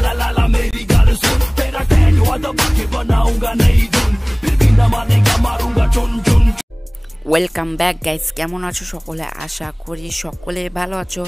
ला ला ला मेरी गाल सुन तेरा टैग हुआ दबा के बनाऊंगा नई धुन फिर भी न मानेगा मारूंगा चुन चुन ওয়েলকাম ব্যাক গাইস কেমন আছো সকলে আশা করি সকলে ভালো আছো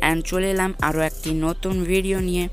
অ্যান্ড চলে এলাম আরও একটি নতুন ভিডিও নিয়ে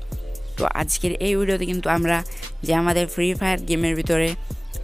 তো আজকের এই ভিডিওতে কিন্তু আমরা যে আমাদের ফ্রি ফায়ার গেমের ভিতরে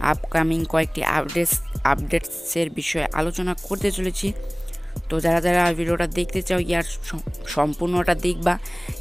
আপকামিং কয়েকটি আপডেটস আপডেটসের বিষয়ে আলোচনা করতে চলেছি তো যারা যারা ভিডিওটা দেখতে চাও ইয়ার সম- সম্পূর্ণটা দেখবা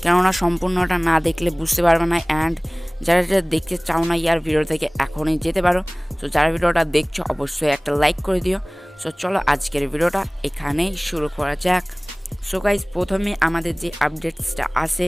কেননা সম্পূর্ণটা না দেখলে বুঝতে পারবে না অ্যান্ড যারা যারা দেখতে চাও না ইয়ার ভিডিও থেকে এখনই যেতে পারো। তো যারা ভিডিওটা দেখছ, অবশ্যই একটা লাইক করে দিও। সো চলো আজকের ভিডিওটা এখানেই শুরু করা যাক। সো গাইজ প্রথমে আমাদের যে আপডেটসটা আছে,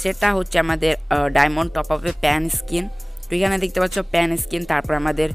সেটা হচ্ছে আমাদের ডায়মন্ড টপ আপে প্যান স্কিন তো এখানে দেখতে পাচ্ছ প্যান স্কিন তারপর আমাদের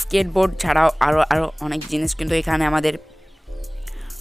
স্কেটবোর্ড ছাড়াও আরও আরও অনেক জিনিস কিন্তু এখানে আমাদের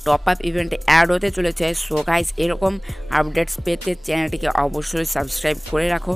টপ আপ ইভেন্টে অ্যাড হতে চলেছে। সো গাইজ এরকম আপডেটস পেতে চ্যানেলটিকে অবশ্যই সাবস্ক্রাইব করে রাখো।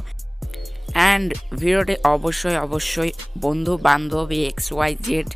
অ্যান্ড ভিডিওটি অবশ্যই অবশ্যই বন্ধু বান্ধব এক্স ওয়াই জেড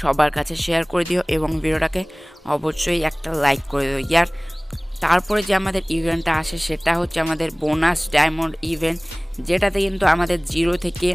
সবার কাছে শেয়ার করে দিও এবং ভিডিওটাকে অবশ্যই একটা লাইক করে দিও। ইয়ার তারপরে যে আমাদের ইভেন্টটা আসে সেটা হচ্ছে আমাদের বোনাস ডায়মন্ড ইভেন্ট যেটাতে কিন্তু আমাদের জিরো থেকে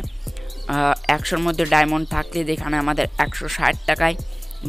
একশোর মধ্যে ডায়মন্ড থাকলে যেখানে আমাদের একশো ষাট টাকায়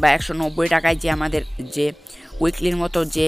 বা একশো নব্বই টাকায় যে আমাদের যে উইকলির মতো যে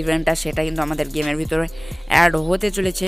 ইভেন্টটা সেটা কিন্তু আমাদের গেমের ভিতরে অ্যাড হতে চলেছে।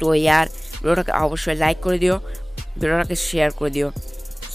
তো ইয়ার ভিডিওটাকে অবশ্যই লাইক করে দিও, ভিডিওটাকে শেয়ার করে দিও।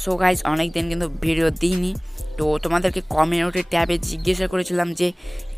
সো গাইজ অনেক দিন কিন্তু ভিডিও দিইনি। তো তোমাদেরকে কমিউনিটি ট্যাবে জিজ্ঞাসা করেছিলাম যে,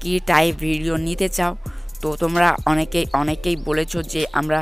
কী টাইপ ভিডিও নিতে চাও? তো তোমরা অনেকেই অনেকেই বলেছ যে আমরা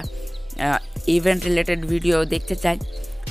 ইভেন্ট রিলেটেড ভিডিও দেখতে চাই।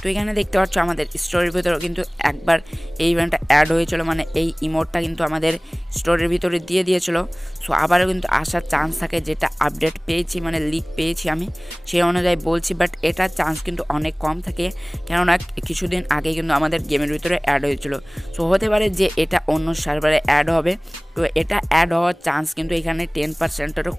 তো এখানে দেখতে পাচ্ছ আমাদের স্টোরির ভিতরেও কিন্তু একবার এই ইভেন্টটা অ্যাড হয়েছিল মানে এই ইমোটটা কিন্তু আমাদের স্টোরির ভিতরে দিয়ে দিয়েছিল। সো আবারও কিন্তু আসার চান্স থাকে, যেটা আপডেট পেয়েছি মানে লিক পেয়েছি আমি, সেই অনুযায়ী বলছি বাট এটার চান্স কিন্তু অনেক কম থাকে। কেননা কিছুদিন আগে কিন্তু আমাদের গেমের ভিতরে অ্যাড হয়েছিল। সো হতে পারে যে এটা অন্য সার্ভারে অ্যাড হবে। তো, এটা অ্যাড হওয়ার চান্স কিন্তু এখানে টেন পার্সেন্টেরও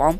কম।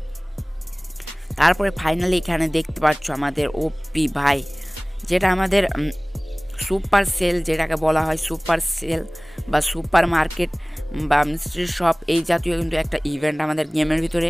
তারপরে ফাইনালি এখানে দেখতে পাচ্ছ আমাদের ওপি ভাই। যেটা আমাদের সুপার সেল যেটাকে বলা হয়, সুপার সেল বা সুপার মার্কেট বা মিস্ট্রি শপ, এই জাতীয় কিন্তু একটা ইভেন্ট আমাদের গেমের ভিতরে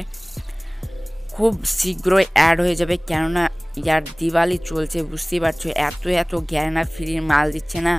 খুব শীঘ্রই অ্যাড হয়ে যাবে। কেননা ইয়ার দিওয়ালি চলছে, বুঝতেই পারছ, এত এত গ্যানা ফ্রির মাল দিচ্ছে না।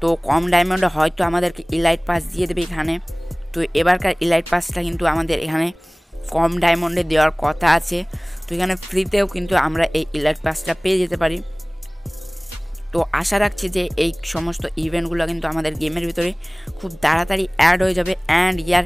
তো কম ডায়মন্ডে হয়তো আমাদেরকে ইলাইট পাস দিয়ে দেবে এখানে। তো এবারকার ইলাইট পাসটা কিন্তু আমাদের এখানে কম ডায়মন্ডে দেওয়ার কথা আছে। তো এখানে ফ্রিতেও কিন্তু আমরা এই ইলাইট পাসটা পেয়ে যেতে পারি। তো আশা রাখছি যে এই সমস্ত ইভেন্টগুলো কিন্তু আমাদের গেমের ভিতরে খুব তাড়াতাড়ি অ্যাড হয়ে যাবে। অ্যান্ড ইয়ার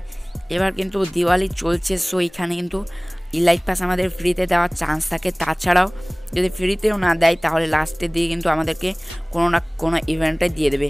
এবার কিন্তু দিওয়ালি চলছে সো এখানে কিন্তু ইলাইট পাস আমাদের ফ্রিতে দেওয়ার চান্স থাকে। তাছাড়াও যদি ফ্রিতেও না দেয়, তাহলে লাস্টে দিয়ে কিন্তু আমাদেরকে কোনো না কোনো ইভেন্টে দিয়ে দেবে।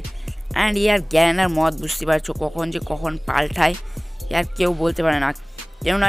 অ্যান্ড ইয়ার জ্ঞানার মত বুঝতে পারছ কখন যে কখন পাল্টায়, ইয়ার কেউ বলতে পারে না। কেননা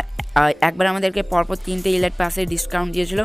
একবার আমাদেরকে পরপর তিনটে ইলাইট পাসে ডিসকাউন্ট দিয়েছিল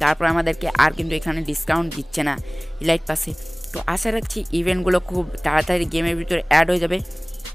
তারপর আমাদেরকে আর কিন্তু এখানে ডিসকাউন্ট দিচ্ছে না। ইলাইট পাসে তো আশা রাখছি ইভেন্টগুলো খুব তাড়াতাড়ি গেমের ভিতরে অ্যাড হয়ে যাবে।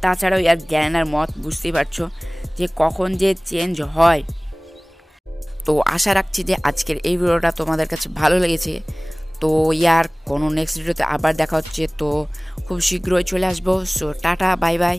তাছাড়াও ইয়ার জ্ঞানার মত বুঝতেই পারছ যে কখন যে চেঞ্জ হয়। তো আশা রাখছি যে আজকের এই ভিডিওটা তোমাদের কাছে ভালো লেগেছে। তো ইয়ার কোনো নেক্সট ভিডিওতে আবার দেখা হচ্ছে। তো খুব শীঘ্রই চলে আসব। সো টাটা বাই বাই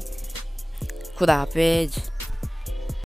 খুদা হাফেজ।